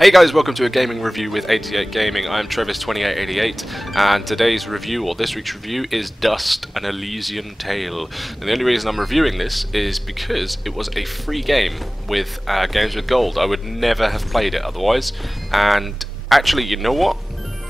Hey guys, welcome to a gaming review with 88 Gaming. I'm Trevis2888 and today's review, or this week's review, is Dust, an Elysian Tail. And the only reason I'm reviewing this is because it was a free game with uh, Games with Gold. I would never have played it otherwise. And actually, you know what?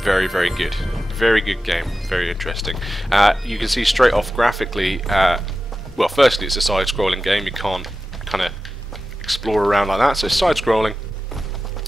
Very, very good. Very good game. Very interesting. Uh, you can see straight off graphically, uh, well, firstly, it's a side-scrolling game. You can't kind of explore around like that, so side-scrolling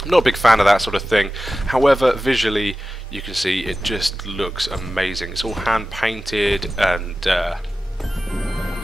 not a big fan of that sort of thing. However, visually, you can see it just looks amazing. It's all hand painted and uh,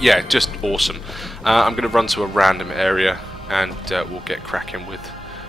yeah, just awesome. Uh, I'm going to run to a random area and uh, we'll get cracking with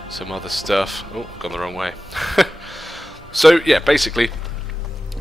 some other stuff. Oh, gone the wrong way. so yeah, basically,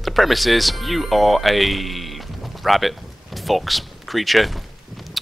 the premise is you are a rabbit, fox creature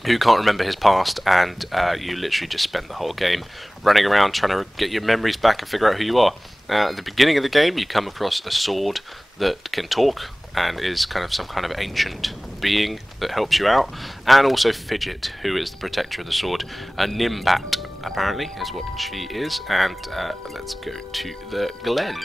who can't remember his past, and uh, you literally just spend the whole game running around trying to get your memories back and figure out who you are. Uh, at the beginning of the game, you come across a sword that can talk and is kind of some kind of ancient being that helps you out, and also Fidget, who is the protector of the sword. A Nimbat, apparently, is what she is, and uh, let's go to the Glen.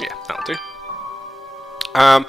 Yeah, that'll do. Um,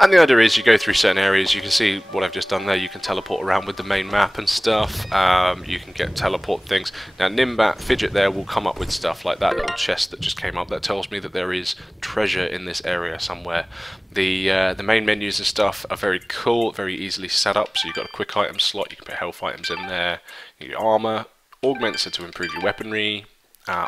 and the idea is you go through certain areas, you can see what I've just done there, you can teleport around with the main map and stuff, um, you can get teleport things. Now Nimbat, Fidget there will come up with stuff like that little chest that just came up, that tells me that there is treasure in this area somewhere. The uh, the main menus and stuff are very cool, very easily set up, so you've got a quick item slot, you can put health items in there, your armor, augments are to improve your weaponry, uh,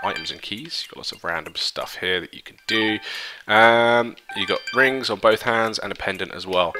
items and keys. You've got lots of random stuff here that you can do. Um, you've got rings on both hands and a pendant as well.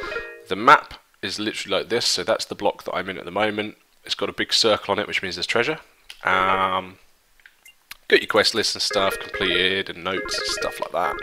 The map is literally like this, so that's the block that I'm in at the moment. It's got a big circle on it, which means there's treasure. Um, got your quest list and stuff completed and notes and stuff like that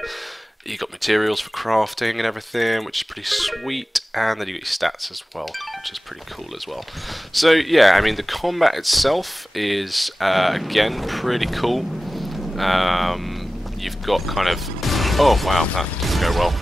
you got materials for crafting and everything, which is pretty sweet, and then you get your stats as well, which is pretty cool as well. So yeah, I mean the combat itself is uh, again pretty cool. Um, you've got kind of oh wow that didn't go well.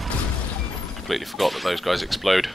Completely forgot that those guys explode.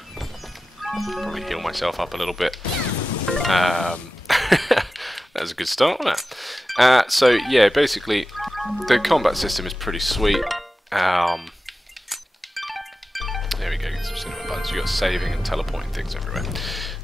Probably heal myself up a little bit. Um, a good start, it? Uh, so yeah, basically the combat system is pretty sweet. Um, there we go, get some cinnamon buns. you got saving and teleporting things everywhere.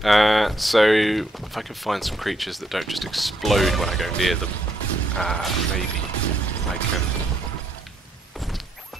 Uh, so, if I can find some creatures that don't just explode when I go near them, uh, maybe I can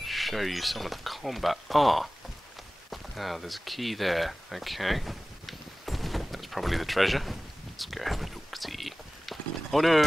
show you some of the combat. Ah! Ah, there's a key there. Okay. That's probably the treasure. Let's go have a look-see. Oh no!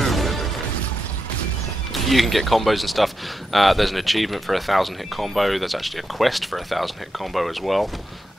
You can get combos and stuff. Uh, there's an achievement for a thousand hit combo. There's actually a quest for a thousand hit combo as well,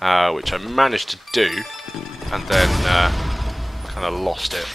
uh, which I managed to do, and then uh, kind of lost it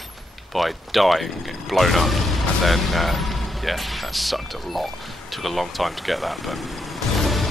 by dying, getting blown up, and then uh, yeah, that sucked a lot. Took a long time to get that, but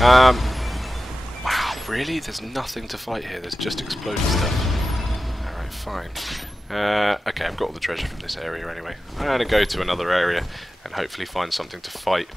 um, wow, really? There's nothing to fight here. There's just exploded stuff. All right, fine. Uh, okay, I've got all the treasure from this area anyway. I'm going to go to another area and hopefully find something to fight.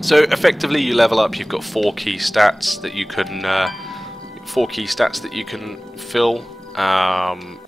So effectively you level up, you've got four key stats that you can uh, four key stats that you can fill. Um,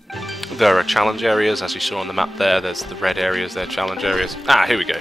there are challenge areas, as you saw on the map there, there's the red areas, they're challenge areas. Ah, here we go.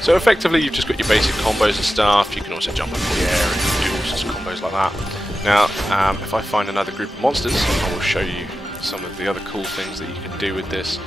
So effectively you've just got your basic combos and stuff, you can also jump up in the air and do all sorts of combos like that. Now, um, if I find another group of monsters, I will show you some of the other cool things that you can do with this.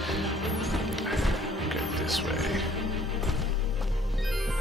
Go this way.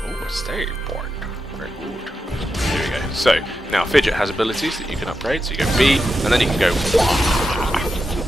Oh, a stage board. Very good. Here we go. So, now Fidget has abilities that you can upgrade. So you go B, and then you can go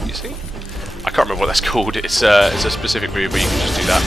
You see? I can't remember what that's called. It's, uh, it's a specific move where you can just do that.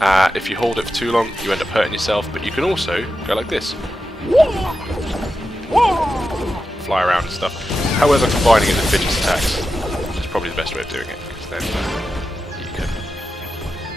Uh, if you hold it for too long, you end up hurting yourself, but you can also go like this fly around and stuff. However, combining it with Fidget's attacks is probably the best way of doing it, because then uh, you can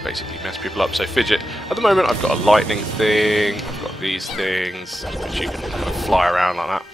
basically mess people up. So Fidget, at the moment I've got a lightning thing, I've got these things, which you can kind of fly around like that.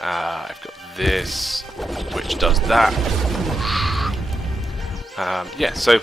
Uh, I've got this, which does that. Um, yeah, so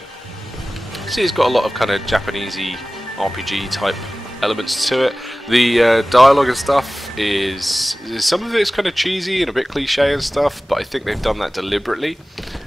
see it's got a lot of kind of Japanesey RPG type elements to it. The uh, dialogue and stuff is, is some of it's kind of cheesy and a bit cliche and stuff, but I think they've done that deliberately.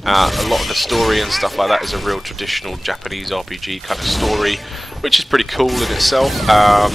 Uh, a lot of the story and stuff like that is a real traditional Japanese RPG kind of story, which is pretty cool in itself. Um,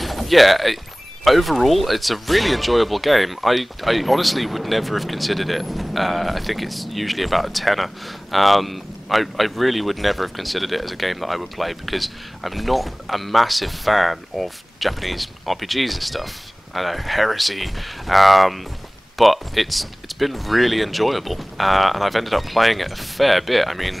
yeah, it, overall, it's a really enjoyable game. I, I honestly would never have considered it. Uh, I think it's usually about a tenner. Um, I, I really would never have considered it as a game that I would play because I'm not a massive fan of Japanese RPGs and stuff. I know, heresy. Um, but it's it's been really enjoyable, uh, and I've ended up playing it a fair bit. I mean,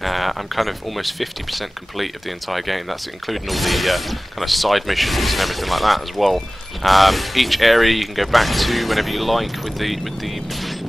uh, I'm kind of almost 50% complete of the entire game. That's including all the uh, kind of side missions and everything like that as well. Um, each area you can go back to whenever you like with the with the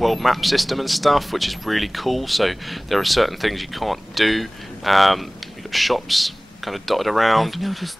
world map system and stuff, which is really cool. So there are certain things you can't do. Um, you've got shops kind of dotted around.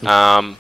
Um,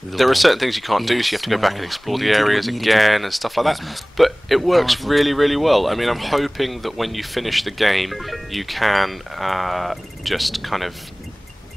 there are certain things you can't do, so you have to go back and explore the areas again and stuff like that. But it works really, really well. I mean, I'm hoping that when you finish the game, you can uh, just kind of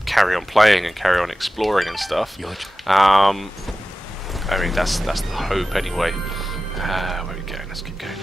carry on playing and carry on exploring and stuff. Um, I mean, that's that's the hope anyway. Uh, where are we going? Let's keep going.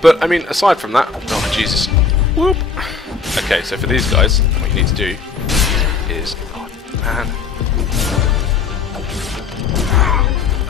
But I mean, aside from that, oh Jesus, whoop. Okay, so for these guys, what you need to do is, oh man,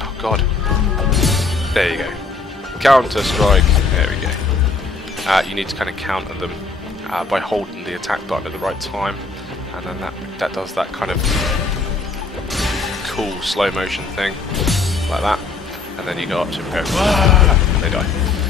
Oh god. There you go. Counter strike. There we go. Uh, you need to kind of counter them uh, by holding the attack button at the right time, and then that that does that kind of cool slow motion thing like that, and then you go up to them and go, and they die.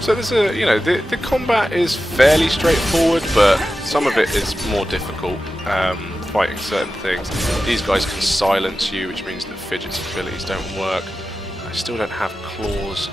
So there's a, you know, the, the combat is fairly straightforward, but some of it is more difficult. Um, fighting certain things. These guys can silence you, which means that Fidget's abilities don't work. I still don't have claws.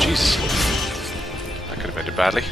Jesus. That could have ended badly.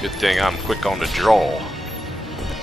Good thing I'm quick on the draw.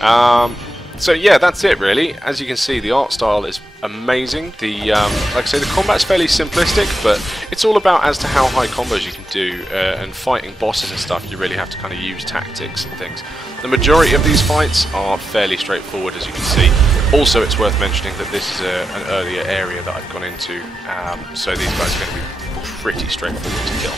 Um, so yeah, that's it really. As you can see, the art style is amazing. The um, like I say, the combat's fairly simplistic, but it's all about as to how high combos you can do uh, and fighting bosses and stuff. You really have to kind of use tactics and things. The majority of these fights are fairly straightforward, as you can see. Also, it's worth mentioning that this is a, an earlier area that I've gone into, um, so these guys are going to be pretty straightforward to kill.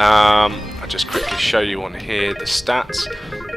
Um, I'll just quickly show you on here the stats.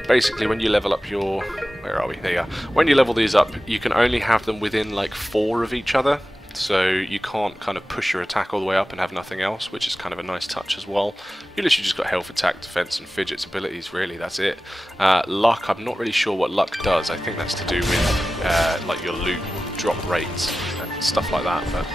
Basically, when you level up your where are we? There you are. When you level these up, you can only have them within like four of each other. So you can't kind of push your attack all the way up and have nothing else, which is kind of a nice touch as well. You literally just got health, attack, defense, and Fidget's abilities, really, that's it. Uh, luck, I'm not really sure what luck does. I think that's to do with uh, like your loot drop rates and stuff like that. But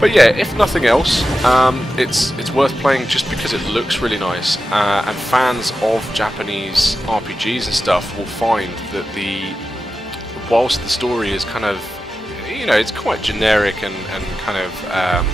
but yeah, if nothing else, um, it's it's worth playing just because it looks really nice, uh, and fans of Japanese RPGs and stuff will find that the whilst the story is kind of you know it's quite generic and and kind of um,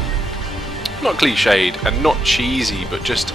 not cliched and not cheesy, but just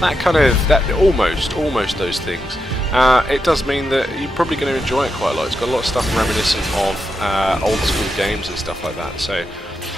that kind of that almost almost those things. Uh, it does mean that you're probably going to enjoy it quite a lot. It's got a lot of stuff reminiscent of uh, old school games and stuff like that. So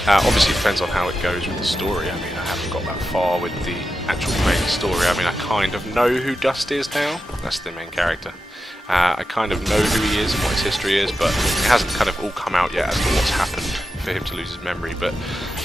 uh, obviously it depends on how it goes with the story. I mean, I haven't got that far with the actual main story. I mean, I kind of know who Dust is now. That's the main character. Uh, I kind of know who he is and what his history is, but it hasn't kind of all come out yet as to what's happened for him to lose his memory. But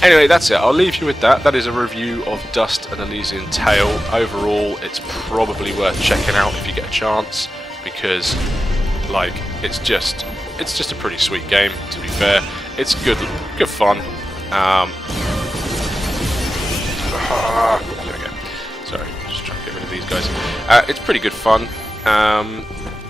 anyway, that's it. I'll leave you with that. That is a review of Dust and Elysian Tail. Overall, it's probably worth checking out if you get a chance, because like it's just it's just a pretty sweet game. To be fair, it's good good fun. Um, there we go. Sorry, just trying to get rid of these guys. Uh, it's pretty good fun. Um,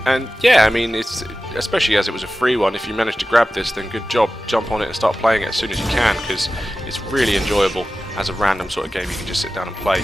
and yeah, I mean, it's especially as it was a free one. If you manage to grab this, then good job. Jump on it and start playing it as soon as you can, because it's really enjoyable as a random sort of game you can just sit down and play.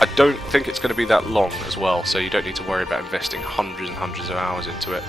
I don't think it's going to be that long as well, so you don't need to worry about investing hundreds and hundreds of hours into it.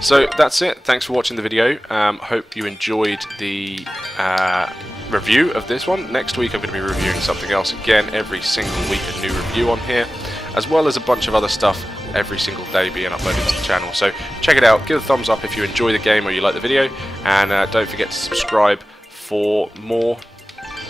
So that's it. Thanks for watching the video. Um, hope you enjoyed the uh, review of this one. Next week I'm going to be reviewing something else again. Every single week a new review on here, as well as a bunch of other stuff every single day being uploaded to the channel. So check it out. Give a thumbs up if you enjoy the game or you like the video, and uh, don't forget to subscribe for more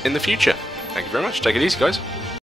in the future. Thank you very much. Take it easy, guys.